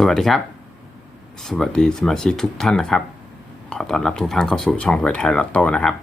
สวัสดีครับ สวัสดีสมาชิกทุกท่านนะครับ ขอต้อนรับทุกท่านเข้าสู่ช่องหวยไทยลอตโต้นะครับ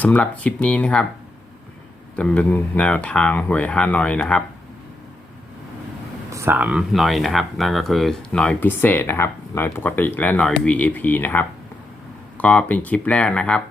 สำหรับคลิปนี้นะครับ จะเป็นแนวทางหวยห้านอยนะครับสามนอยนะครับ นั่นก็คือนอยพิเศษนะครับนอยปกติและนอย VAP นะครับ ก็เป็นคลิปแรกนะครับ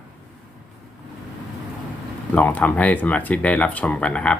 ลองทำให้สมาชิกได้รับชมกันนะครับ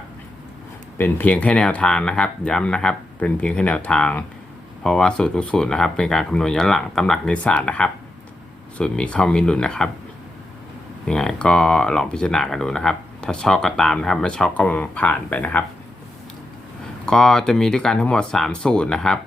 เป็นเพียงแค่แนวทางนะครับ ย้ำนะครับ เป็นเพียงแค่แนวทาง เพราะว่าสูตรทุกสูตรนะครับ เป็นการคำนวณย้อนหลังตำหลักนิสสัตนะครับ สูตรมีเข้ามีหลุดนะครับยังไงก็ลองพิจารณากันดูนะครับ ถ้าชอบก็ตามนะครับ ไม่ชอบก็ผ่านไปนะครับ ก็จะมีด้วยกันทั้งหมด 3 สูตรนะครับ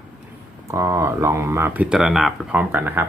ก็ลองมาพิจารณาไปพร้อมกันนะครับ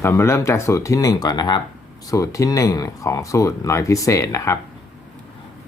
เรามาเริ่มจากสูตรที่ 1 ก่อนนะครับ สูตรที่ 1 ของสูตรน้อยพิเศษนะครับ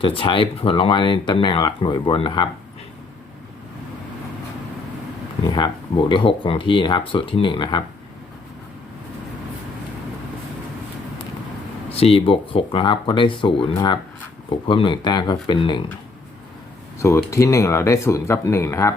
จะใช้ผลรางวัลในตำแหน่งหลักหน่วยบนนะครับนี่ครับบวกด้วย6คงที่นะครับ สูตรที่ 1 นะครับ4บวก6นะครับก็ได้0นะครับบวกเพิ่ม1แต้มก็เป็น1สูตรที่1เราได้0กับ1นะครับ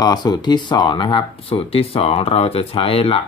ต่อสูตรที่2นะครับ สูตรที่2เราจะใช้หลัก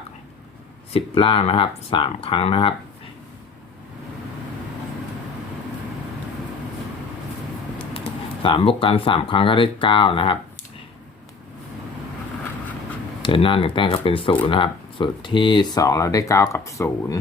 10ล่างนะครับ3ครั้งนะครับ สามบวกกันสามครั้งก็ได้เก้านะครับเดินหน้าหนึ่งแต้มก็เป็นศูนย์นะครับ สูตรที่สองเราได้เก้ากับศูนย์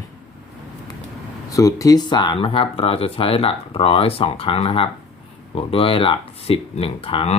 สูตรที่สามนะครับ เราจะใช้หลักร้อยสองครั้งนะครับ บวกด้วยหลักสิบหนึ่งครั้ง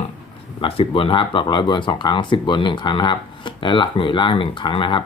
หลักสิบบนนะครับ หลักร้อยบนสองครั้งสิบบนหนึ่งครั้งนะครับ และหลักหน่วยล่างหนึ่งครั้งนะครับ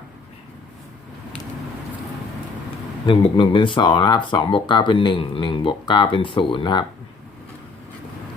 หนึ่งบวกหนึ่งเป็นสองนะครับสองบวกเก้าเป็นหนึ่งหนึ่งบวกเก้าเป็นศูนย์นะครับ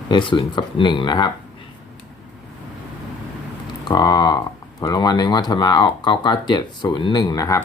ได้ศูนย์กับหนึ่งนะครับ ก็ผลรางวัลในงวดถัดมาออกเก้าเก้าเจ็ดศูนย์หนึ่งนะครับ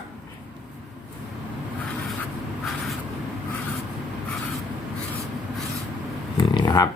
นี่นะครับ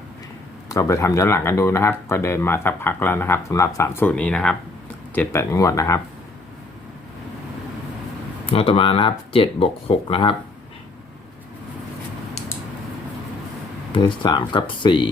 ก็ไปทำย้อนหลังกันดูนะครับ ก็เดินมาสักพักแล้วนะครับสำหรับสามสูตรนี้นะครับเจ็ดแปดงวดนะครับ งวดต่อมานะครับเจ็ดบวกหกนะครับได้สามกับสี่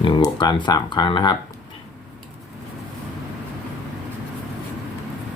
หนึ่งบวกกันสามครั้งนะครับ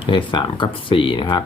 ได้สามกับสี่นะครับ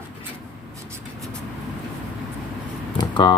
แล้วก็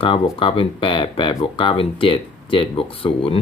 เก้าบวกเก้าเป็นแปดแปดบวกเก้าเป็นเจ็ดเจ็ดบวกศูนย์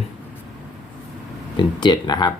เป็นเจ็ดนะครับ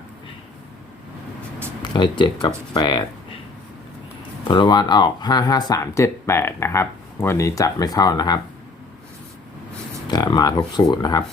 ได้เจ็ดกับแปดผลวัลออกห้าห้าสามเจ็ดแปดนะครับ วันนี้จัดไม่เข้านะครับแต่มาทุกสูตรนะครับ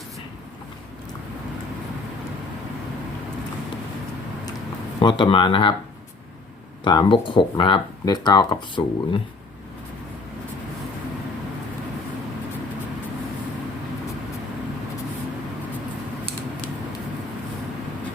งวดต่อมานะครับสามบวกหกนะครับ ได้เก้ากับศูนย์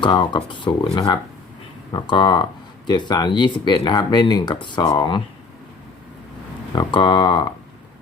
เก้ากับศูนย์นะครับ แล้วก็เจ็ดสามยี่สิบเอ็ดนะครับ ได้หนึ่งกับสองแล้วก็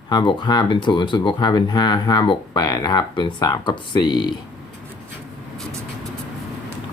ห้าบวกห้าเป็นศูนย์ศูนย์บวกห้าเป็นห้าห้าบวกแปดนะครับ เป็นสามกับสี่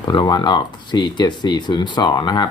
ผลรางวัลออกสี่เจ็ดสี่ศูนย์สองนะครับ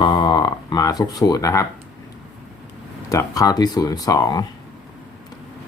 ก็มาทุกสูตรนะครับ จับเข้าที่ศูนย์สอง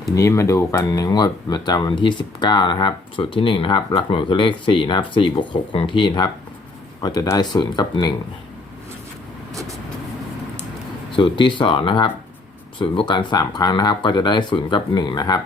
ทีนี้มาดูกันในงวดประจำวันที่สิบเก้านะครับสูตรที่หนึ่งนะครับ หลักหน่วยคือเลขสี่นะครับสี่บวกหกคงที่นะครับ ก็จะได้ศูนย์กับหนึ่งสูตรที่สองนะครับศูนย์บวกกันสามครั้งนะครับ ก็จะได้ศูนย์กับหนึ่งนะครับ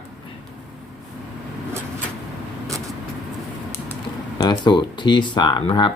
และสูตรที่สามนะครับ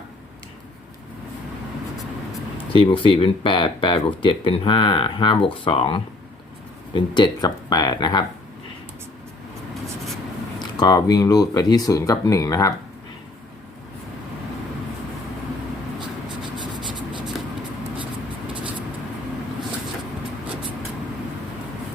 สี่บวกสี่เป็นแปดแปดบวกเจ็ดเป็นห้าห้าบวกสองเป็นเจ็ดกับแปดนะครับ ก็วิ่งรูดไปที่ศูนย์กับหนึ่งนะครับ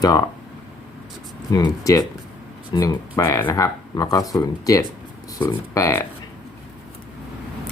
เจาะหนึ่งเจ็ดหนึ่งแปดนะครับ แล้วก็ศูนย์เจ็ดศูนย์แปด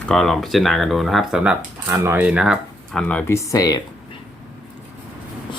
ก็ลองพิจารณากันดูนะครับสำหรับฮานอยนะครับฮานอยพิเศษ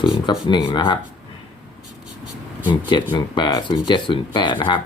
ศูนย์กับหนึ่งนะครับหนึ่งเจ็ดหนึ่งแปดศูนย์เจ็ดศูนย์แปดนะครับ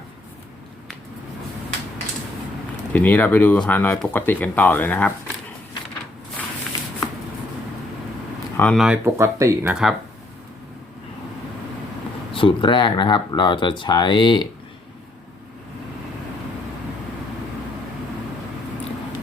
ทีนี้เราไปดูฮานอยปกติกันต่อเลยนะครับฮานอยปกตินะครับ สูตรแรกนะครับ เราจะใช้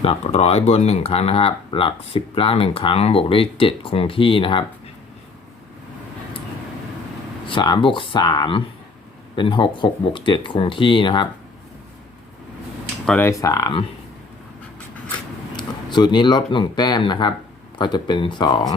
หลักร้อยบนหนึ่งครั้งนะครับ หลักสิบล่างหนึ่งครั้ง บวกด้วยเจ็ดคงที่นะครับสามบวกสามเป็นหกหกบวกเจ็ดคงที่นะครับ ก็ได้สามสูตรนี้ลดหนึ่งแต้มนะครับ ก็จะเป็นสอง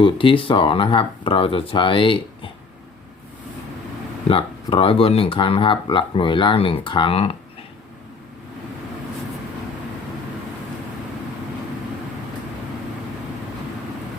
สูตรที่สองนะครับ เราจะใช้ หลักร้อยบนหนึ่งครั้งนะครับ หลักหน่วยล่างหนึ่งครั้ง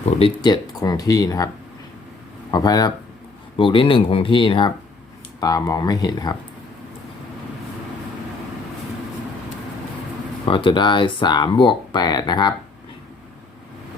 บวกด้วยเจ็ดคงที่นะครับ ขออภัยครับ บวกด้วยหนึ่งคงที่นะครับ ตามองไม่เห็นครับ ก็จะได้สามบวกแปดนะครับ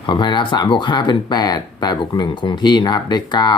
ขออภัยครับสามบวกห้าเป็นแปดแปดบวกหนึ่งคงที่นะครับได้เก้า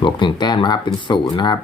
บวกหนึ่งแต้มนะครับ เป็นศูนย์นะครับ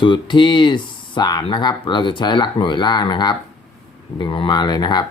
สูตรที่สามนะครับ เราจะใช้หลักหน่วยล่างนะครับ ดึงลงมาเลยนะครับ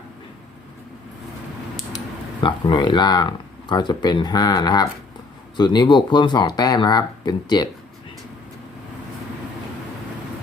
หลักหน่วยล่างก็จะเป็นห้านะครับ สูตรนี้บวกเพิ่มสองแต้มนะครับ เป็นเจ็ด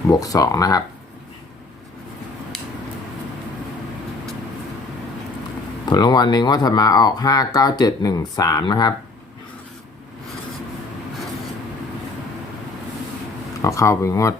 บวกสองนะครับผลรางวัลในงวดถัดมาออกห้าเก้าเจ็ดหนึ่งสามนะครับ ก็เข้าไปงวด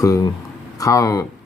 คือเข้า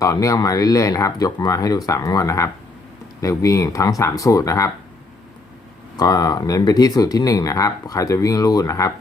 ต่อเนื่องมาเรื่อยๆนะครับ ยกมาให้ดูสามงวดนะครับเลขวิ่งทั้งสามสูตรนะครับ ก็เน้นไปที่สูตรที่หนึ่งนะครับ ใครจะวิ่งรูดนะครับ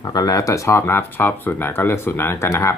แล้วก็แล้วแต่ชอบนะครับ ชอบสูตรไหนก็เลือกสูตรนั้นกันนะครับ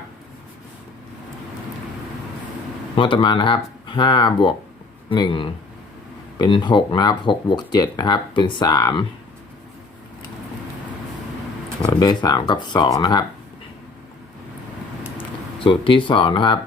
งวดต่อมานะครับห้าบวกหนึ่งเป็นหกนะครับหกบวกเจ็ดนะครับ เป็นสามเราได้สามกับสองนะครับ สูตรที่สองนะครับ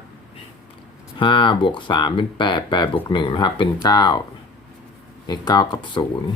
ห้าบวกสามเป็นแปดแปดบวกหนึ่งนะครับ เป็นเก้าได้เก้ากับศูนย์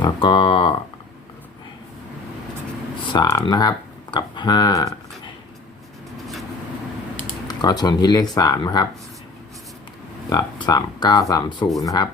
แล้วก็สามนะครับกับห้าก็ชนที่เลขสามนะครับจับสามเก้าสามศูนย์นะครับ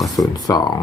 ก็ศูนย์สอง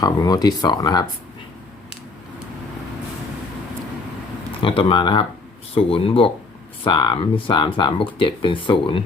เข้าเป็นงวดที่สองนะครับงวดต่อมานะครับศูนย์บวกสามสามสามบวกเจ็ดเป็นศูนย์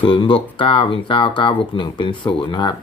ศูนย์บวกเก้าเป็นเก้าเก้าบวกหนึ่งเป็นศูนย์นะครับ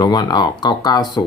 รางวัลออก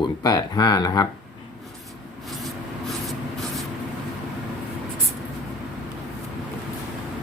99085 นะครับ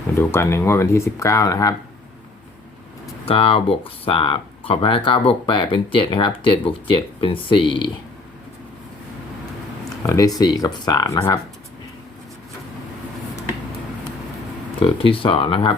มาดูกันในงวดวันที่ 19 นะครับ9บวก3ขอไปให้9บวก8เป็น 7 นะครับ7บวก7เป็น 4 เราได้ 4 กับ 3 นะครับสูตรที่ 2 นะครับ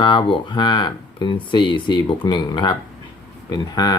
9บวก5เป็น 4 4บวก1นะครับ เป็นห้า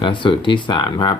และสูตรที่สามครับ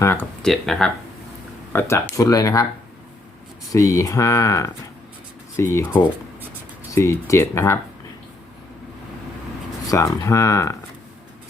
ห้ากับเจ็ดนะครับ ก็จัดชุดเลยนะครับสี่ห้าสี่หกสี่เจ็ดนะครับสามห้า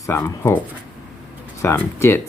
สามหกสามเจ็ด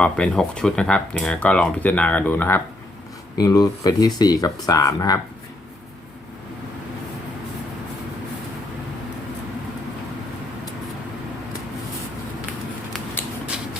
ก็เป็น 6 ชุดนะครับยังไงก็ลองพิจารณากันดูนะครับวิ่งรูดไปที่ 4 กับ 3 นะครับ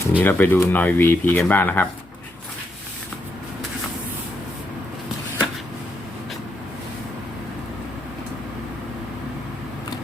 ทีนี้เราไปดูนอย VP กันบ้างนะครับ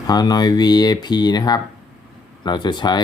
ฮานอย VAP นะครับ เราจะใช้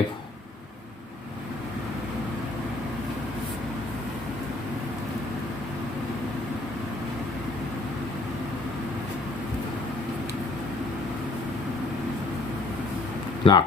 หลัก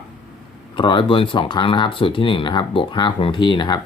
ร้อยบนสองครั้งนะครับ สูตรที่หนึ่งนะครับ บวกห้าคงที่นะครับ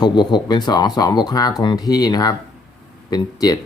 หกบวกหกเป็นสอง สองบวกห้าคงที่นะครับ เป็นเจ็ด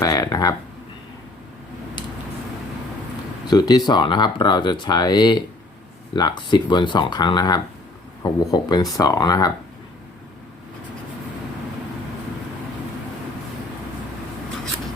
แปดนะครับ สูตรที่สองนะครับ เราจะใช้หลักสิบบนสองครั้งนะครับหกบวกหกเป็นสองนะครับ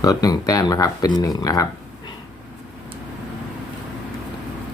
ลดหนึ่งแต้มนะครับเป็นหนึ่งนะครับ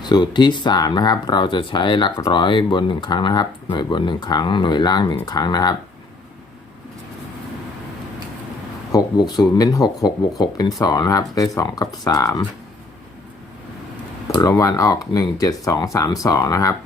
สูตรที่สามนะครับ เราจะใช้หลักร้อยบนหนึ่งครั้งนะครับ หน่วยบนหนึ่งครั้ง หน่วยล่างหนึ่งครั้งนะครับหกบวกศูนย์เป็นหกหกบวกหกเป็นสองนะครับ ได้สองกับสามผลรางวัลออกหนึ่งเจ็ดสองสามสองนะครับ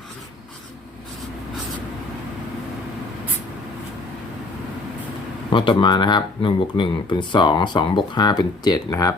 งวดต่อมานะครับหนึ่งบวกหนึ่งเป็นสองสองบวกห้าเป็นเจ็ดนะครับ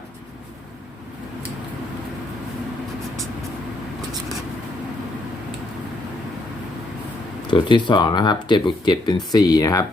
สูตรที่สองนะครับเจ็ดบวกเจ็ดเป็นสี่นะครับ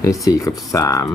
ได้สี่กับสาม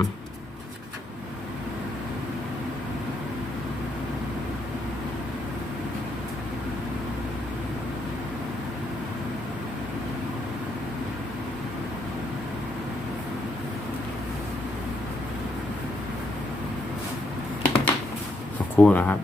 รู่นะครับ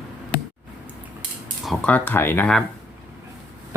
ขอก็ไขนะครับ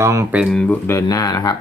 ต้องเป็นเดินหน้านะครับ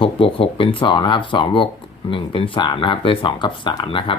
หกบวกหกเป็นสองนะครับสองบวกหนึ่งเป็นสามนะครับได้สองกับสามนะครับ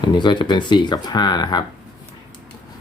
อันนี้ก็จะเป็นสี่กับห้านะครับ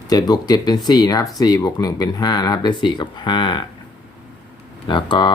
เจ็ดบวกเจ็ดเป็นสี่นะครับสี่บวกหนึ่งเป็นห้านะครับ ได้สี่กับห้าแล้วก็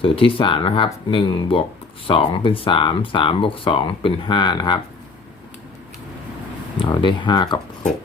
สูตรที่สามนะครับหนึ่งบวกสองเป็นสามสามบวกสองเป็นห้านะครับ เราได้ห้ากับหก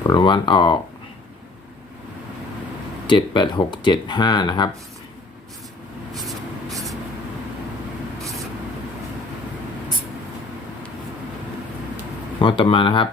ผลวันออกเจ็ดแปดหกเจ็ดห้านะครับงวดต่อมานะครับ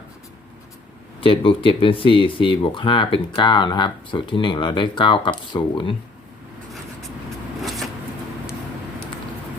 7บวก7เป็น 4 4บวก5เป็น 9 นะครับ สูตรที่ 1 เราได้ 9 กับ 0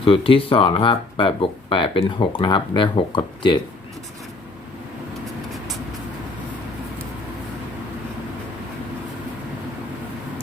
สูตรที่สองนะครับแปดบวกแปดเป็นหกนะครับ ได้หกกับเจ็ด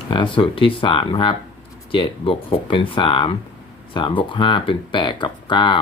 และสูตรที่สามนะครับเจ็ดบวกหกเป็นสามสามบวกห้าเป็นแปดกับเก้า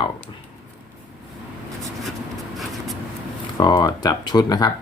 ก็จับชุดนะครับ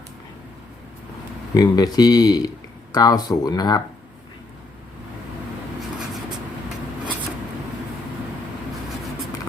วิ่งไปที่เก้าศูนย์นะครับ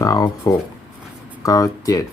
เก้าหกเก้าเจ็ด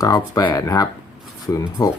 เก้าแปดนะครับศูนย์หก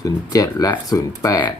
ศูนย์เจ็ดและศูนย์แปด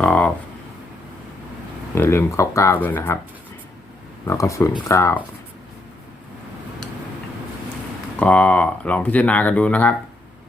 ก็อย่าลืมเข้าเก้าด้วยนะครับ แล้วก็ศูนย์เก้าก็ลองพิจารณากันดูนะครับ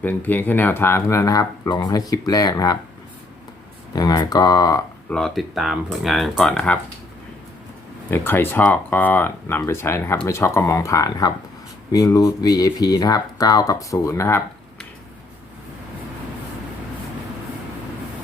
เป็นเพียงแค่แนวทางเท่านั้นนะครับ ลงให้คลิปแรกนะครับ ยังไงก็รอติดตามผลงานก่อนนะครับ ใครชอบก็นำไปใช้นะครับ ไม่ชอบก็มองผ่านนะครับ วิ่งรูท VAP นะครับ 9 กับ 0 นะครับ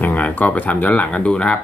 ยังไงก็ไปทำย้อนหลังกันดูนะครับ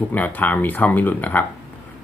ทุกๆ แนวทางมีเข้ามีหลุดนะครับ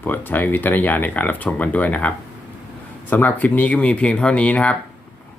โปรดใช้วิจารณญาณในการรับชมกันด้วยนะครับสำหรับคลิปนี้ก็มีเพียงเท่านี้นะครับ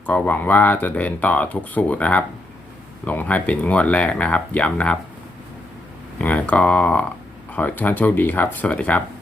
ก็หวังว่าจะเดินต่อทุกสูตรนะครับ ลงให้เป็นงวดแรกนะครับ ย้ำนะครับยังไงก็ขอให้ท่านโชคดีครับ สวัสดีครับ